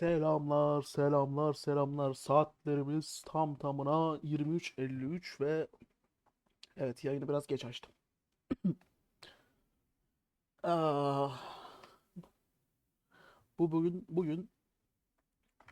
Selamlar, selamlar, selamlar. Saatlerimiz tam tamına 23.53 ve evet yayını biraz geç açtım. Ah, bu bugün bugün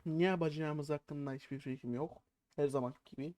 ne yapacağımız hakkında hiçbir fikrim yok. Her zaman gibi.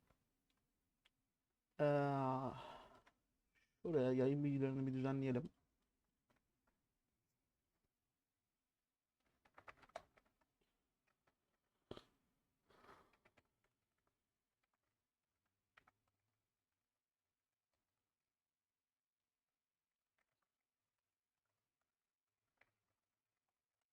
Ah, şuraya yayın bilgilerini bir düzenleyelim.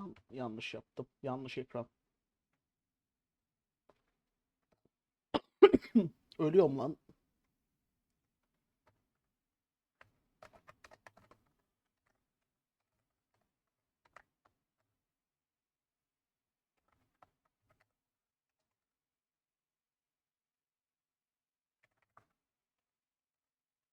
Yan- yanlış yaptım. Yanlış ekran. Ölüyorum lan.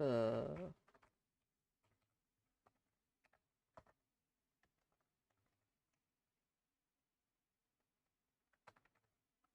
Ee,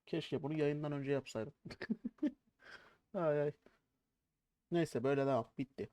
keşke bunu yayından önce yapsaydım. Ay ay. Neyse böyle devam. Bitti.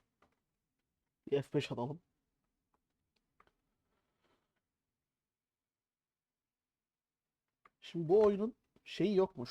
Bir F5 alalım. Şimdi bu oyunun şeyi yokmuş.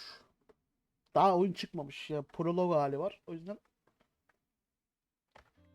Daha oyun çıkmamış. Ya prolog hali var. O yüzden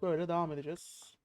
böyle devam edeceğiz.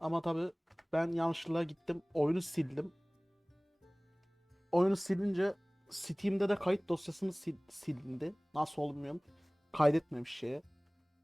Ama tabii ben yanlışlıkla gittim. Oyunu sildim. Oyunu silince Steam'de de kayıt dosyasını sil silindi. Nasıl bilmiyorum. Kaydetmemiş şeye.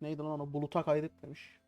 Neydi lan o buluta kaydetmemiş.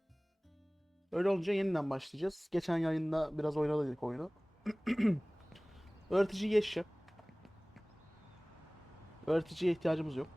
Öyle olunca yeniden başlayacağız. Geçen yayında biraz oynadık oyunu. Öğretici geçeceğim. Öğreticiye ihtiyacımız yok.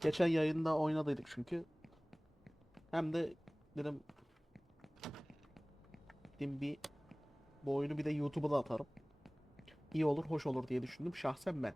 Geçen yayında oynadıydık çünkü. Hem de dedim dedim bir bu oyunu bir de YouTube'a da atarım. İyi olur, hoş olur diye düşündüm şahsen ben.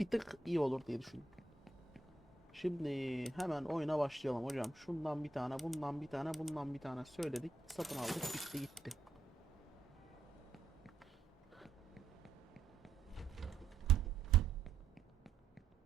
Bir tık iyi olur diye düşündüm. Şimdi hemen oyuna başlayalım hocam. Şundan bir tane, bundan bir tane, bundan bir tane söyledik. Satın aldık, bitti gitti.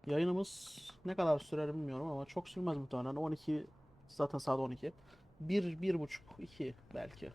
Yayınımız ne kadar sürer bilmiyorum ama çok sürmez muhtemelen. 12 zaten saat 12. 1 bir buçuk 2 belki.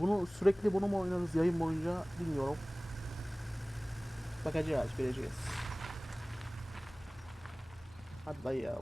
Bunu sürekli bunu mu oynarız yayın boyunca bilmiyorum. Bakacağız, bileceğiz. Hadi dayı.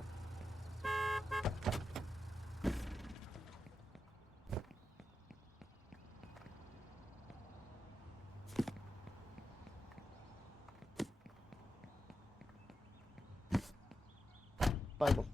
Baybol.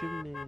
Şimdi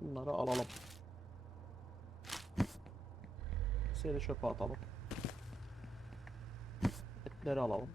bunları alalım. Seri çöpe atalım. Etleri alalım.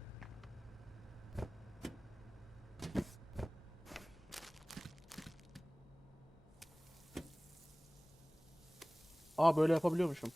Aa böyle yapabiliyormuşum.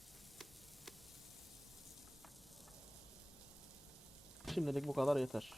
Şimdilik bu kadar yeter.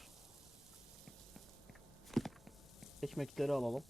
Ekmekleri alalım.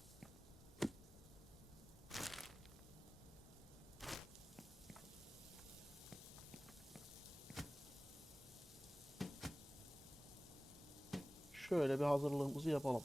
Şöyle bir hazırlığımızı yapalım.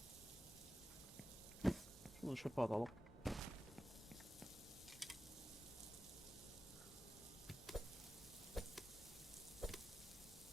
Şunu çöpe atalım.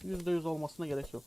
Yüzde yüz olmasına gerek yok.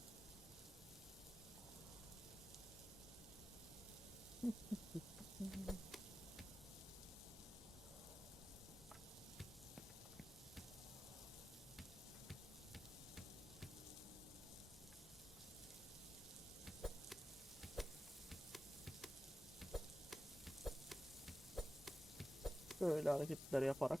Böyle hareketler yaparak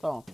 Tamam.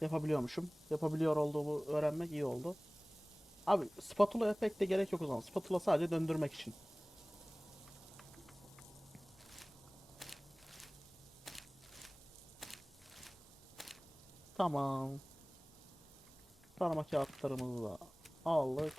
Yapabiliyormuşum. Yapabiliyor olduğumu öğrenmek iyi oldu. Abi spatula'ya pek de gerek yok o zaman. Spatula sadece döndürmek için. Tamam. Parama kağıtlarımızı da aldık.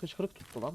Hıçkırık tuttu lan.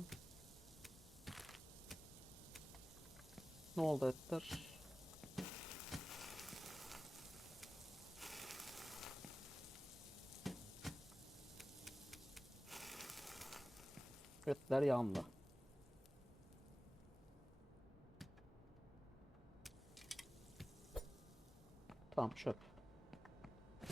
Ne oldu etler? Etler yandı. Tamam çöp.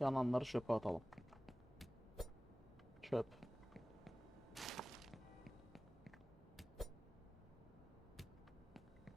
Yananları çöpe atalım. Çöp.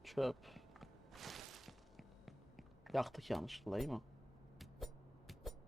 Çöp. Yaktık yanlışlıkla değil mi?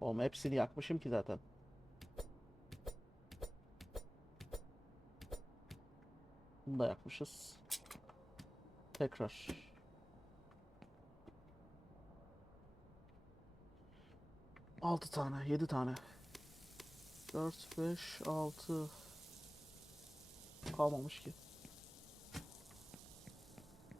Oğlum hepsini yakmışım ki zaten. Bunu da yakmışız. Tekrar. Altı tane, yedi tane. Dört, beş, altı. Kalmamış ki.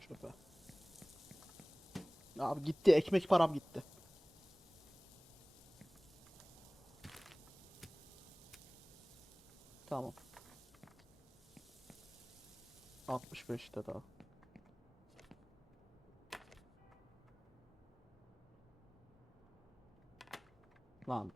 Çöpe. Abi gitti, ekmek param gitti. Tamam. 65'te daha. Lan.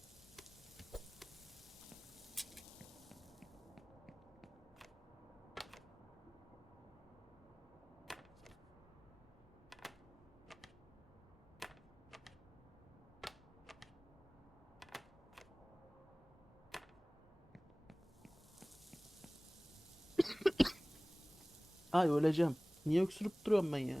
Ay öleceğim. Niye öksürüp duruyorum ben ya?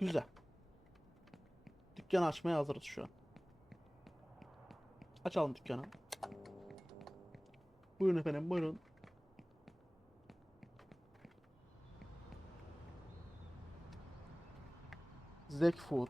Güzel. Dükkanı açmaya hazırız şu an. Açalım dükkanı. Buyurun efendim, buyurun. Zek Food.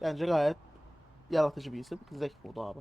Bence gayet yaratıcı bir isim. Zek Food abi.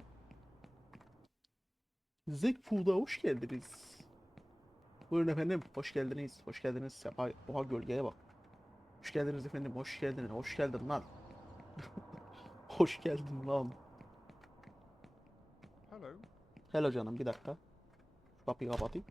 Zek Food'a hoş geldiniz. Buyurun efendim, hoş geldiniz. Hoş geldiniz. Oha, oha gölgeye bak. Hoş geldiniz efendim, hoş geldiniz. Hoş geldin lan. hoş geldin lan. Hello. Hello canım, bir dakika. Kapıyı kapatayım.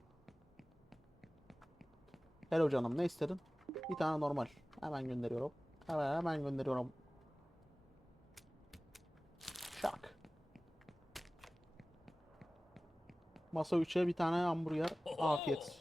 Hello canım, ne istedin? Bir tane normal. Hemen gönderiyorum. Hemen hemen gönderiyorum. Masa 3'e bir tane hamburger. Afiyet.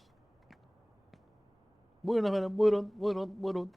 Buyurun efendim, buyurun, buyurun, buyurun.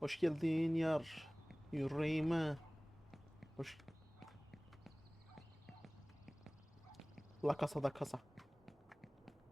Hoş geldin yar. Yüreğime. Hoş. La Casa da Casa.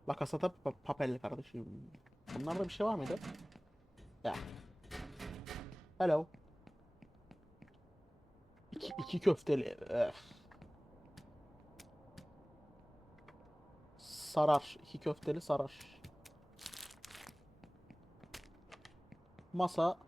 La Casa da pa- papel kardeşim. Bunlarda bir şey var mıydı? Ya. Hello. İki, iki köfteli. Öf. Sarar. İki köfteli sarar. Masa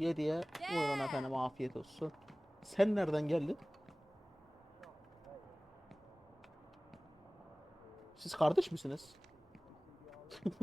7'ye buyurun efendim afiyet olsun. Sen nereden geldin? Siz kardeş misiniz?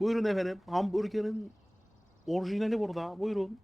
Buyurun efendim. Hamburgerin orijinali burada. Buyurun.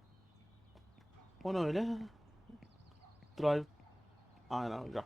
O ne öyle? Drive. Aynen hocam.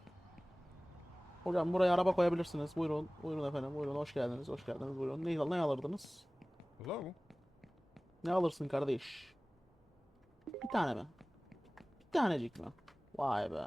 Hocam buraya araba koyabilirsiniz. Buyurun. Buyurun efendim. Buyurun. Hoş geldiniz. Hoş geldiniz. Buyurun. Ne, ne alırdınız? Hello. Ne alırsın kardeş? Bir tane mi? Bir tanecik mi? Vay be.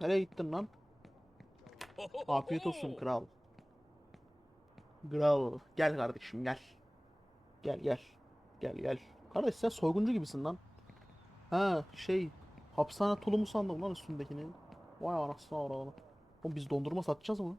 Nereye gittin lan? Afiyet olsun kral. Kral. Gel kardeşim gel. Gel gel. Gel gel. Kardeş sen soyguncu gibisin lan. Ha şey. Hapishane tulumu sandım lan üstündekini. Vay anasını avradını. Oğlum biz dondurma satacağız mı?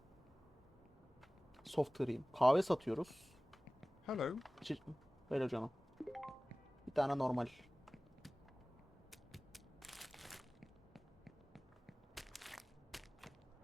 Soft cream. Kahve satıyoruz. Hello. İçi... Ver canım. Bir tane normal.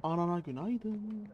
Anana günaydın.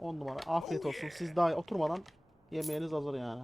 10 numara. Afiyet olsun. Siz daha oturmadan yemeğiniz hazır yani.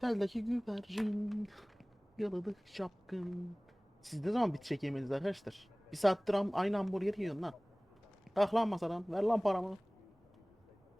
Teldeki güvercin. Yaladık çapkın. Siz ne zaman bitecek yemeğiniz arkadaşlar? Bir saattir aynı hamburger yiyorsun lan. Kalk lan masadan. Ver lan paramı.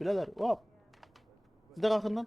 Birader hop. Siz de kalkın lan.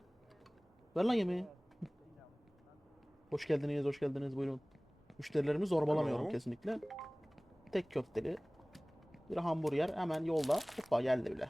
Ver lan yemeği. Hoş geldiniz, hoş geldiniz. Buyurun. Müşterilerimi zorbalamıyorum Hello. kesinlikle. Tek köfteli. Bir hamburger hemen yolda. Hoppa geldi bile.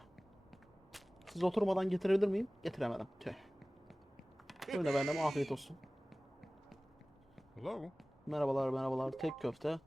Siz oturmadan getirebilir miyim? Getiremedim. Tüh. Öyle benden afiyet olsun. Hello. Merhabalar, merhabalar. Tek köfte.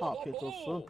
Afiyet olsun.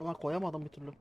Ama koyamadım bir türlü.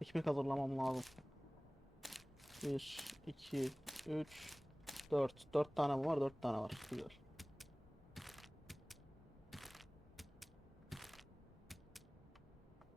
Ekmek hazırlamam lazım. 1, 2, 3, 4. 4 tane mi var? 4 tane var. Güzel.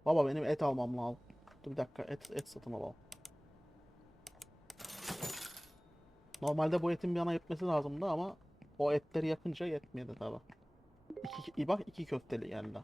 Baba benim et almam lazım. Dur bir dakika et et satın alalım. Normalde bu etin bir yana yetmesi lazımdı ama o etleri yakınca yetmedi tabi. İki, bak iki köfteli geldi.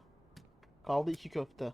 Kaldı iki köfte.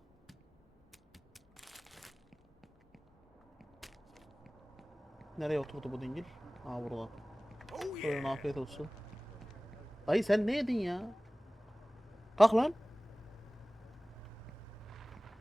Nereye oturdu bu dingil? Aa burada. Buyurun afiyet olsun. Dayı sen ne yedin ya? Kalk lan.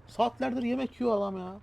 Saatlerdir yemek yiyor adam ya.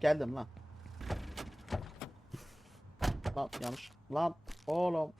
Geldim lan. Lan yanlış. Lan oğlum.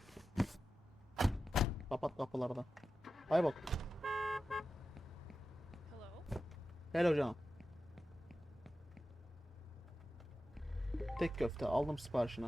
Kapat kapıları da. Hay bak. Hello? Hello canım. Tek köfte aldım siparişini.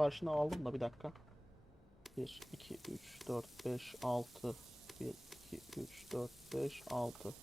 Siparişini aldım da bir dakika. 1, 2, 3, 4, 5, 6. 1, 2, 3, 4, 5, 6.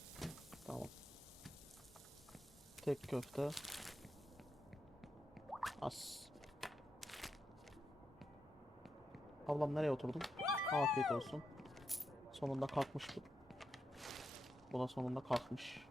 Tamam. Tek köfte. As. Ablam nereye oturdun? Afiyet olsun. Sonunda kalkmış bu. Da sonunda kalkmış.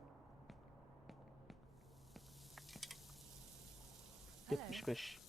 Hello. 75.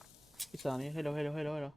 Bir saniye. Hello hello hello hello.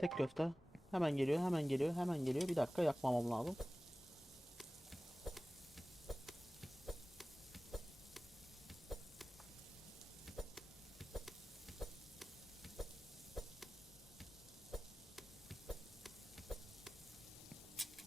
Tek köfte. Hemen geliyor, hemen geliyor, hemen geliyor. Bir dakika yakmamam lazım.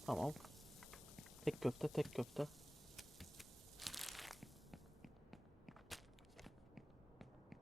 Tamam. Tek köfte, tek köfte.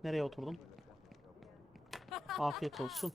Nereye oturdum? Afiyet olsun.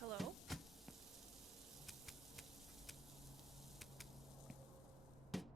Hello?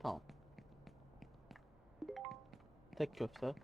Tamam. Tek köfte.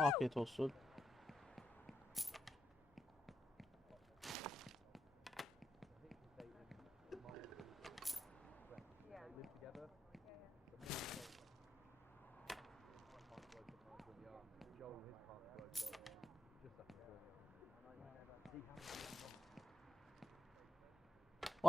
Afiyet olsun.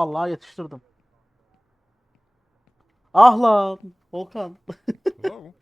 Vallahi yetiştirdim. Ah lan Volkan.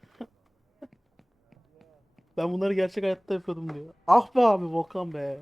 Ben bunları gerçek hayatta yapıyordum diyor. Ah be abi Volkan be.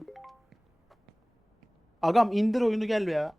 Agam indir oyunu gel be ya.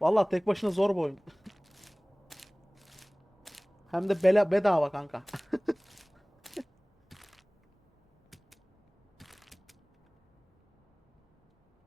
Vallahi tek başına zor bu oyun. Hem de bela bedava kanka.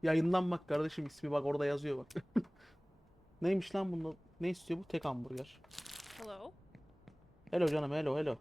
Yayınlanmak kardeşim ismi bak orada yazıyor bak. Neymiş lan bunda Ne istiyor bu? Tek hamburger. Hello? Hello canım hello hello.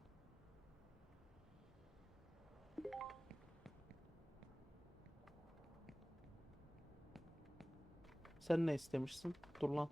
Sen ne istemişsin? Dur lan.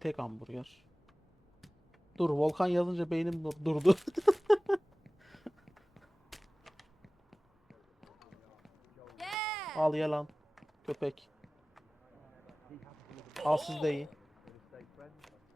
Tek hamburger. Dur Volkan yazınca beynim dur durdu. Al ye lan. Köpek. Al siz de yiyin.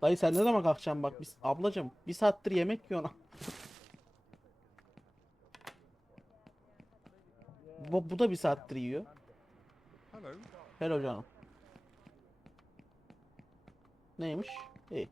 Dayı sen ne zaman kalkacaksın bak biz ablacım bir saattir yemek yiyorsun. Bu, bu da bir saattir yiyor. Hello. Hello canım. Neymiş? İyi.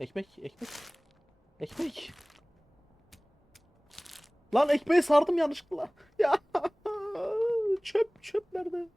Ekmek, ekmek. Ekmek. Lan ekmeği sardım yanlışlıkla. Ya çöp çöp nerede?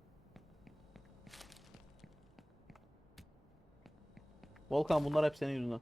Volkan bunlar hep senin yüzünden.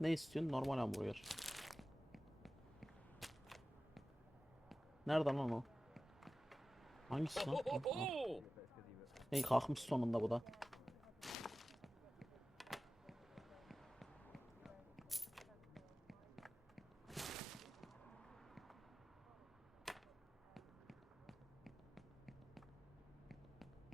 Ne istiyorsun? Normal hamburger. Nereden lan o? Hangisi lan? Ey kalkmış sonunda bu da.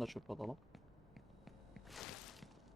Da çöp atalım.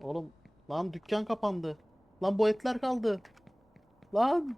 Oğlum lan dükkan kapandı. Lan bu etler kaldı. Lan.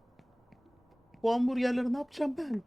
Bu hamburgerleri ne yapacağım ben?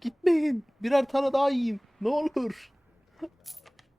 Gitmeyin. Birer tane daha yiyin. Ne olur.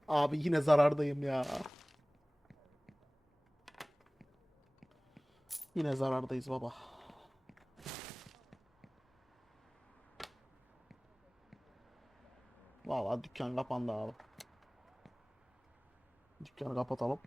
Abi yine zarardayım ya. Yine zarardayız baba. Vallahi dükkan kapandı abi. Dükkanı kapatalım.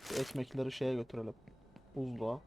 Şu ekmekleri şeye götürelim. Buzluğa.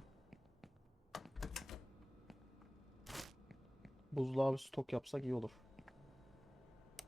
Buzluğa bir stok yapsak iyi olur.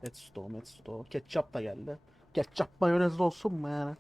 Et stoğu, met stoğu. Ketçap da geldi. Ketçap mayonezli olsun mu yani?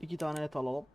İki tane et alalım.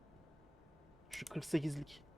Şu 48'lik.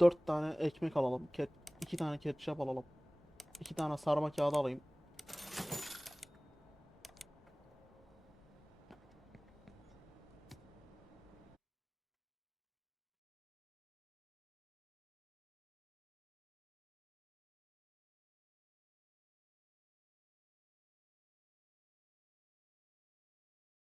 Dört tane ekmek alalım. Ket iki tane ketçap alalım. İki tane sarma kağıdı alayım.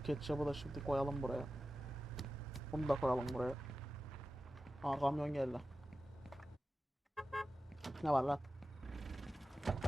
Şu ketçabı da şimdi koyalım buraya. Bunu da koyalım buraya. Aa kamyon geldi. Ne var lan?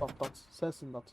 Dat dat. Sensin dat.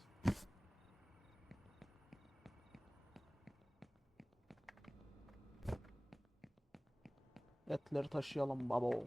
Etleri taşıyalım babo.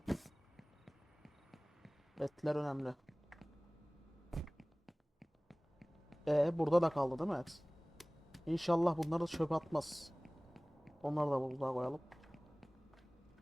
Etler önemli. E burada da kaldı değil mi et? İnşallah bunları çöpe atmaz. Onları da buzluğa koyalım.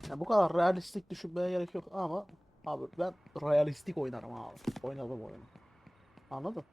Ya bu kadar realistik düşünmeye gerek yok ama abi ben realistik oynarım abi. Oynadım oyunu. Anladın?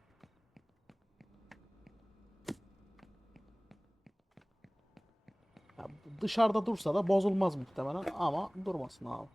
Ya dışarıda dursa da bozulmaz muhtemelen ama durmasın abi.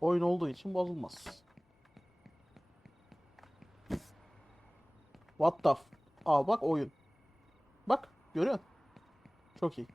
Oyun olduğu için bozulmaz. What the f- Aa bak oyun. Bak görüyor musun? Çok iyi.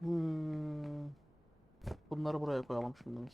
Hmm. Bunları buraya koyalım şimdilik.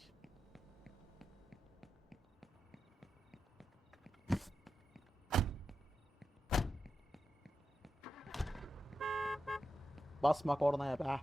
Basma kornaya be.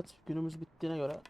Evet, günümüz bittiğine göre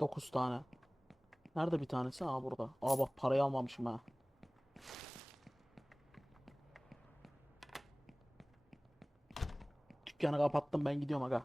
Dokuz tane. Nerede bir tanesi? Aa burada. Aa bak parayı almamışım ha. Dükkanı kapattım ben gidiyorum aga.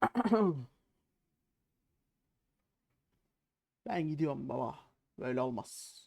Ben gidiyorum baba. Böyle olmaz.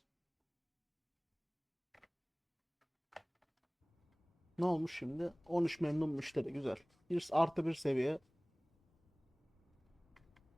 Ne olmuş şimdi? 13 memnun müşteri. Güzel. Bir artı bir seviye.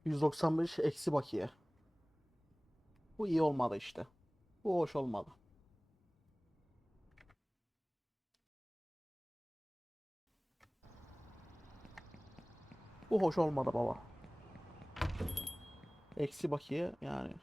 195 eksi bakiye. Bu iyi olmadı işte. Bu hoş olmadı. Bu hoş olmadı baba. Eksi bakiye yani.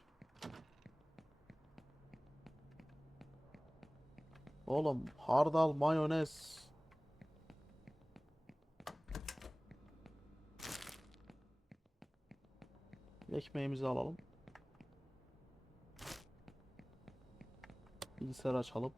Oğlum hardal mayonez. Ekmeğimizi alalım. Bilgisayar açalım.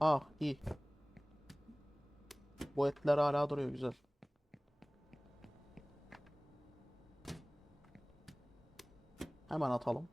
Ah iyi. Bu etler hala duruyor güzel. Hemen atalım.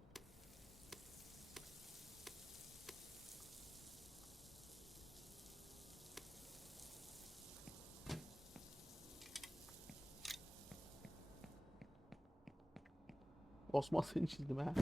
Osman seni çizdim ha.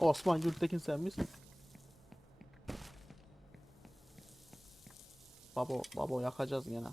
Osman Gültekin sen misin? Babo, babo yakacağız gene.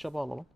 Ketçabı alalım.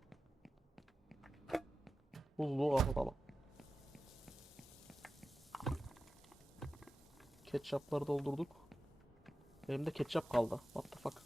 Buzluğu kapatalım. Ketçapları doldurduk. Elimde ketçap kaldı. What the fuck?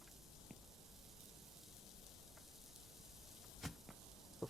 Dur.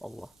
Allah.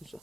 Güzel.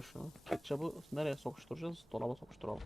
Koy şunu. Ketçabı nereye sokuşturacağız? Dolaba sokuşturalım.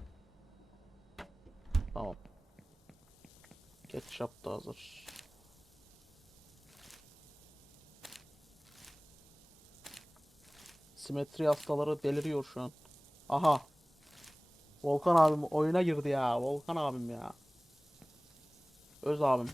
Tamam. Ketçap da hazır. Simetri hastaları deliriyor şu an. Aha. Volkan abim oyuna girdi ya. Volkan abim ya. Öz abim.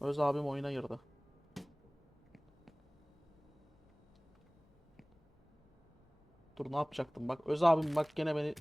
Öz abim oyuna girdi. Dur ne yapacaktım bak. Öz abim bak gene beni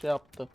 şey yaptı.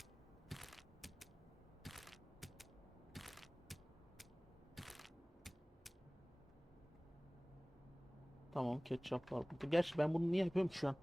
Tamam ketçap var burada. Gerçi ben bunu niye yapıyorum şu an?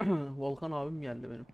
Volkan abim geldi benim.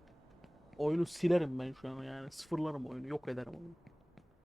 Oyunu silerim ben şu an yani. Sıfırlarım oyunu. Yok ederim oyunu.